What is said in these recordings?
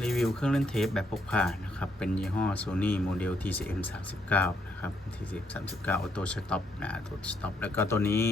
รีวิวเครื่องเล่นเทปแบบพกพานะครับ เป็นยี่ห้อ Sony โมเดล TCM 39นะครับ TCM 39 Auto Stop นะ Auto Stop แล้วก็ตัวนี้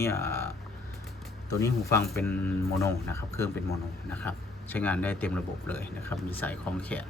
ตัวนี้หูฟังเป็นโมโนนะครับ เครื่องเป็นโมโนนะครับ ใช้งานได้เต็มระบบเลยนะครับ มีสายคล้องแขน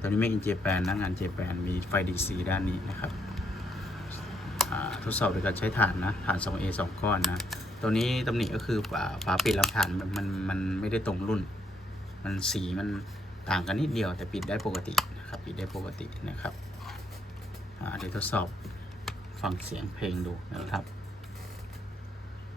ตัวนี้ไม่อินเจแปนนะงานเจแปนมีไฟ DC ด้านนี้นะครับทดสอบโดยการใช้ฐานนะฐาน 2A 2 ก้อนนะ ตัวนี้ตำหนิก็คือฝาฝาปิดลำฐานมันมันมันไม่ได้ตรงรุ่น มันสีมัน ต่างกันนิดเดียวแต่ปิดได้ปกตินะครับปิดได้ปกตินะครับอ่าเดี๋ยวทดสอบฟังเสียงเพลงดูนะครับ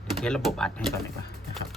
เดี๋ยวเทสระบบอัดให้ก่อนดีกว่านะครับ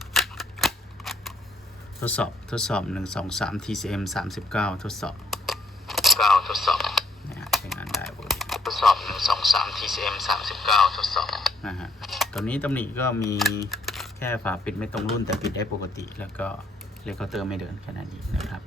ทดสอบทดสอบ1 2 3 TCM 39 ทดสอบ9ทดสอบนะฮะใช้งานได้ปกติทดสอบ1 2 3 TCM 39 ทดสอบนะฮะตัวนี้ตำหนิก็มีแค่ฝาปิดไม่ตรงรุ่นแต่ปิดได้ปกติ แล้วก็เลคเคาน์เตอร์ไม่เดินขนาดนี้นะครับ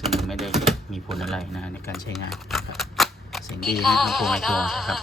ซึ่งไม่ได้มีผลอะไรนะในการใช้งานเสียงดีนะมีตัวไมโครนะครับ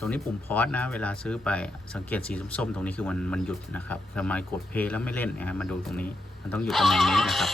ตรงนี้ปุ่มพอสนะ เวลาซื้อไปสังเกตสีส้มๆ ตรงนี้คือมันมันหยุดนะครับทำไมกดเพย์แล้วไม่เล่นนะฮะมาดูตรงนี้มันต้องอยู่ตำแหน่งนี้นะครับ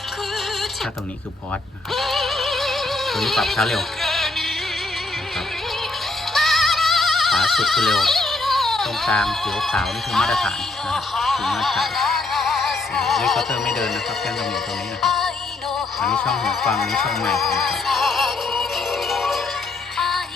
ถ้าตรงนี้คือพอสนะครับตรงนี้ปรับช้าเร็วนะครับขวาสุดเร็ว ตรงกลางเขียวขาวนี่คือมาตรฐานนะครับคือมาตรฐานเลขเคาเตอร์ไม่เดินนะครับแค่ตรงนี้ตรงนี้นะครับอันนี้ช่องหูฟังนี้ช่องไมค์นะครับ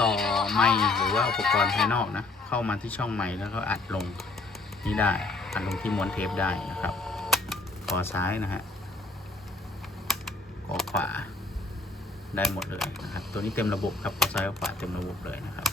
ต่อไมค์หรือว่าอุปกรณ์ภายนอกนะ เข้ามาที่ช่องไมค์แล้วก็อัดลงนี้ได้อัดลงที่ม้วนเทปได้นะครับกอซ้ายนะฮะกอขวาได้หมดเลยนะครับ ตัวนี้เต็มระบบครับกอซ้ายกอขวาเต็มระบบเลยนะครับ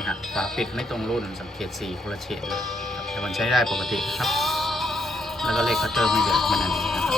นี่ฮะฝาปิดไม่ตรงรุ่นสังเกตสีคนละเฉดเลยครับแต่มันใช้ได้ปกตินะครับ แล้วก็เลขคัตเตอร์ไม่เดือดมันอันนี้นะครับ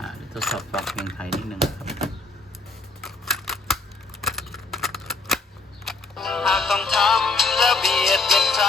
อ่าเดี๋ยวทดสอบฟังเพลงไทยนิดนึงนะครับหากต้องทำและเบียดเบียนใจ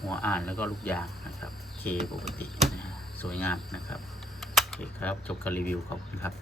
หัวอ่านแล้วก็ลูกยางนะครับเคปกตินะสวยงามนะครับโอเคครับจบการรีวิวขอบคุณครับ